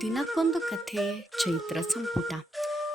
ದಿನಕ್ಕೊಂದು ಕಥೆ, ಚೈತ್ರ ಸಂಪುಟ.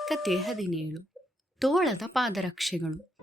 ಕಥೆ ಹದಿನೇಳು. ತೋಳದ ಪಾದರಕ್ಷೆಗಳು.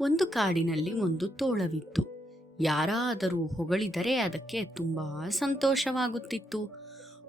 ಒಂದು ಕಾಡಿನಲ್ಲಿ ಒಂದು ತೋಳವಿತ್ತು. ಯಾರಾದರೂ ಹೊಗಳಿದರೆ ಅದಕ್ಕೆ ತುಂಬ ಸಂತೋಷವಾಗುತ್ತಿತ್ತು.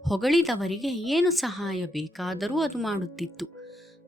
ಹೊಗಳಿದವರಿಗೆ ಏನು ಸಹಾಯ ಬೇಕಾದರೂ ಅದು ಮಾಡುತ್ತಿತ್ತು.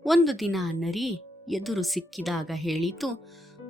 ಒಂದು ದಿನ ನರಿ ಎದುರು ಸಿಕ್ಕಿದಾಗ ಹೇಳಿತು,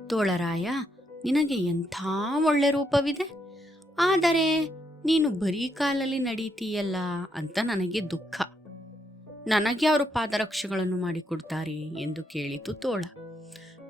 ತೋಳರಾಯ, ನಿನಗೆ ಎಂಥ ಒಳ್ಳೆ ರೂಪವಿದೆ? ಆದರೆ ನೀನು ಬರೀ ಕಾಲಲ್ಲಿ ನಡೀತೀಯಲ್ಲ ಅಂತ ನನಗೆ ದುಃಖ. ನನಗೆ ಅವರು ಪಾದರಕ್ಷೆಗಳನ್ನು ಮಾಡಿಕೊಡ್ತಾರೆ ಎಂದು ಕೇಳಿತು ತೋಳ.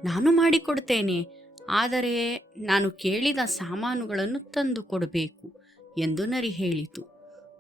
ನಾನು ಮಾಡಿಕೊಡ್ತೇನೆ, ಆದರೆ ನಾನು ಕೇಳಿದ ಸಾಮಾನುಗಳನ್ನು ತಂದು ಕೊಡಬೇಕು ಎಂದು ನರಿ ಹೇಳಿತು.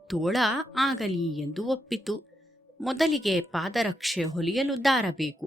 ತೋಳ ಆಗಲಿ ಎಂದು ಒಪ್ಪಿತು. ಮೊದಲಿಗೆ ಪಾದರಕ್ಷೆ ಹೊಲಿಯಲು ದಾರ ಬೇಕು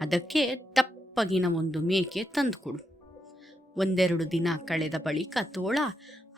ಅದಕ್ಕೆ ತಪ್ಪಗಿನ ಒಂದು ಮೇಕೆ ತಂದುಕೊಡು. ಒಂದೆರಡು ದಿನ ಕಳೆದ ಬಳಿಕ ತೋಳ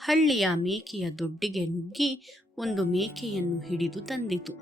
ಹಳ್ಳಿಯ ಮೇಕೆಯ ದೊಡ್ಡಿಗೆ ನುಗ್ಗಿ ಒಂದು ಮೇಕೆಯನ್ನು ಹಿಡಿದು ತಂದಿತು.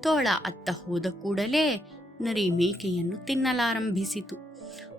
ತೋಳ ಅತ್ತ ಹೋದ ಕೂಡಲೇ ನರಿ ಮೇಕೆಯನ್ನು ತಿನ್ನಲಾರಂಭಿಸಿತು.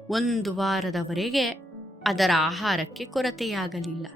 ಒಂದು ವಾರದವರೆಗೆ ಅದರ ಆಹಾರಕ್ಕೆ ಕೊರತೆಯಾಗಲಿಲ್ಲ.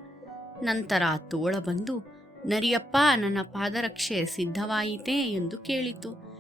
ನಂತರ ತೋಳ ಬಂದು, ನರಿಯಪ್ಪ, ನನ್ನ ಪಾದರಕ್ಷೆ ಸಿದ್ಧವಾಯಿತೇ ಎಂದು ಕೇಳಿತು.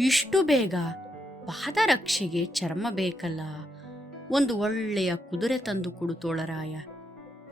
ಇಷ್ಟು ಬೇಗ ಪಾದರಕ್ಷೆಗೆ ಚರ್ಮ ಬೇಕಲ್ಲ. ಒಂದು ಒಳ್ಳೆಯ ಕುದುರೆ ತಂದು ಕೊಡು ತೋಳರಾಯ.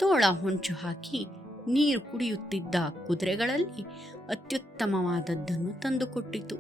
ತೋಳ ಹೊಂಚು ಹಾಕಿ ನೀರು ಕುಡಿಯುತ್ತಿದ್ದ ಕುದುರೆಗಳಲ್ಲಿ ಅತ್ಯುತ್ತಮವಾದದ್ದನ್ನು ತಂದುಕೊಟ್ಟಿತು.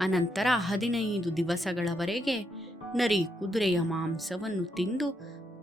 ಅನಂತರ ಹದಿನೈದು ದಿವಸಗಳವರೆಗೆ ನರಿ ಕುದುರೆಯ ಮಾಂಸವನ್ನು ತಿಂದು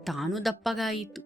ತಾನು ದಪ್ಪಗಾಯಿತು.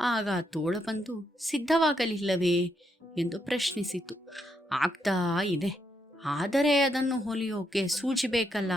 ಆಗ ತೋಳ ಬಂದು, ಸಿದ್ಧವಾಗಲಿಲ್ಲವೇ? ಎಂದು ಪ್ರಶ್ನಿಸಿತು. ಆಗ್ತಾ ಇದೆ. ಆದರೆ ಅದನ್ನು ಹೊಲಿಯೋಕೆ ಸೂಜಿ ಬೇಕಲ್ಲ.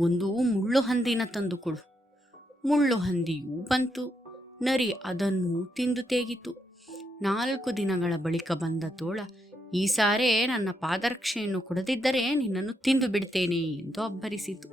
ಒಂದು ಮುಳ್ಳು ಹಂದಿನ ತಂದುಕೊಡು. ಮುಳ್ಳು ಹಂದಿಯೂ ಬಂತು. ನರಿ ಅದನ್ನು ತಿಂದು ತೇಗಿತು. ನಾಲ್ಕು ದಿನಗಳ ಬಳಿಕ ಬಂದ ತೋಳ, ಈ ಸಾರೆ ನನ್ನ ಪಾದರಕ್ಷೆಯನ್ನು ಕೊಡದಿದ್ದರೆ ನಿನ್ನನ್ನು ತಿಂದು ಬಿಡ್ತೇನೆ ಎಂದು ಅಬ್ಬರಿಸಿತು.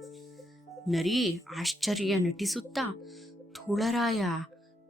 ನರಿ ಆಶ್ಚರ್ಯ ನಟಿಸುತ್ತಾ, ತೋಳರಾಯ,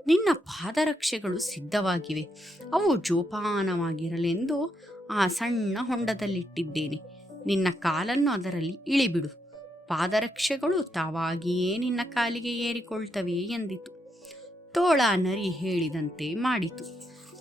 ನಿನ್ನ ಪಾದರಕ್ಷೆಗಳು ಸಿದ್ಧವಾಗಿವೆ. ಅವು ಜೋಪಾನವಾಗಿರಲೆಂದು ಆ ಸಣ್ಣ ಹೊಂಡದಲ್ಲಿಟ್ಟಿದ್ದೇನೆ. ನಿನ್ನ ಕಾಲನ್ನು ಅದರಲ್ಲಿ ಇಳಿಬಿಡು. ಪಾದರಕ್ಷೆಗಳು ತಾವಾಗಿಯೇ ನಿನ್ನ ಕಾಲಿಗೆ ಏರಿಕೊಳ್ತವೆ ಎಂದಿತು. ತೋಳ ನರಿ ಹೇಳಿದಂತೆ ಮಾಡಿತು.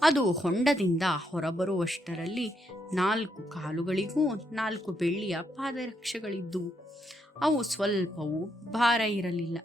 ಅದು ಹೊಂಡದಿಂದ ಹೊರಬರುವಷ್ಟರಲ್ಲಿ ನಾಲ್ಕು ಕಾಲುಗಳಿಗೂ ನಾಲ್ಕು ಬೆಳ್ಳಿಯ ಪಾದರಕ್ಷೆಗಳಿದ್ದುವು ಅವು ಸ್ವಲ್ಪವೂ ಭಾರ ಇರಲಿಲ್ಲ.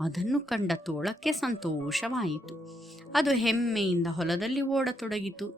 ಅದನ್ನು ಕಂಡ ತೋಳಕ್ಕೆ ಸಂತೋಷವಾಯಿತು. ಅದು ಹೆಮ್ಮೆಯಿಂದ ಹೊಲದಲ್ಲಿ ಓಡತೊಡಗಿತು.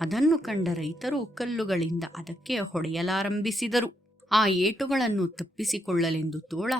ಅದನ್ನು ಕಂಡ ರೈತರು ಕಲ್ಲುಗಳಿಂದ ಅದಕ್ಕೆ ಹೊಡೆಯಲಾರಂಭಿಸಿದರು. ಆ ಏಟುಗಳನ್ನು ತಪ್ಪಿಸಿಕೊಳ್ಳಲೆಂದು ತೋಳ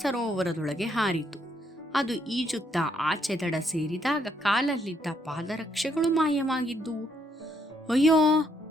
ಸರೋವರದೊಳಗೆ ಹಾರಿತು. ಅದು ಈಜುತ್ತಾ ಆಚೆ ದಡ ಸೇರಿದಾಗ ಕಾಲಲ್ಲಿದ್ದ ಪಾದರಕ್ಷೆಗಳು ಮಾಯವಾಗಿದ್ದುವು. ಅಯ್ಯೋ,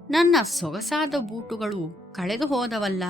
ನನ್ನ ಸೊಗಸಾದ ಬೂಟುಗಳು ಕಳೆದು ಹೋದವಲ್ಲ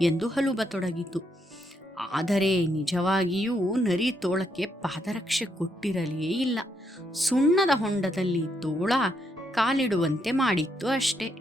ಎಂದು ಹಲುಬತೊಡಗಿತು. ಆದರೆ ನಿಜವಾಗಿಯೂ ನರಿ ತೋಳಕ್ಕೆ ಪಾದರಕ್ಷೆ ಕೊಟ್ಟಿರಲೇ ಇಲ್ಲ. ಸುಣ್ಣದ ಹೊಂಡದಲ್ಲಿ ತೋಳ ಕಾಲಿಡುವಂತೆ ಮಾಡಿತ್ತು ಅಷ್ಟೆ.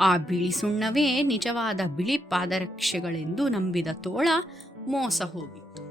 ಆ ಬಿಳಿ ಸುಣ್ಣವೇ ನಿಜವಾದ ಬಿಳಿ ಪಾದರಕ್ಷೆಗಳೆಂದು ನಂಬಿದ ತೋಳ ಮೋಸ ಹೋಗಿತ್ತು.